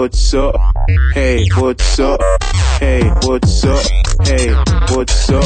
what's up? Hey, what's up? Hey, what's up? Hey, what's up?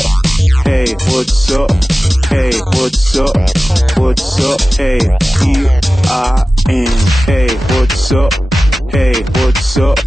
Hey, what's up? Hey, what's up? What's up? Hey, E I N. Hey, what's up? Hey, what's up?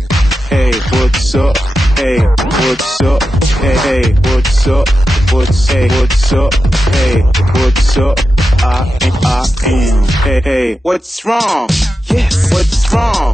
Hey, what's up? Hey, what's up? Hey, hey, what's up? What's hey, what's up? Hey, what's up? I I N. Hey, hey, what's wrong? Yes, what's wrong?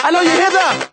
I know you hear that.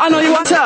I know you want to.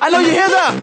I know you hear that.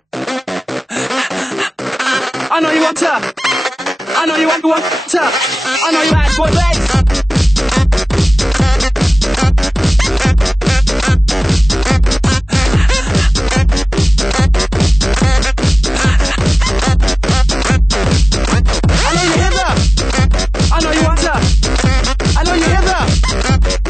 I know you want to. I know you want, want to. I know you bad boy bass.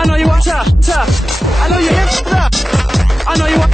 I know you want to. To. I know you that. I know you want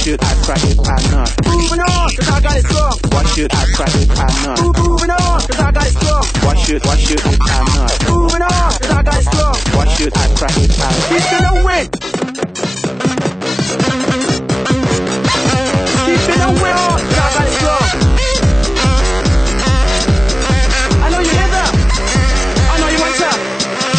should I cry if I'm not? Moving on, cause I got it strong. Why should I cry if I'm not? Moving on, cause I got it strong. Why should, why should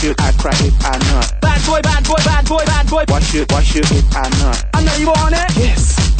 Why should I cry if I'm not? Bad boy, bad boy, bad boy, bad boy. Why should, why should if I'm not? I know you want it. Yes,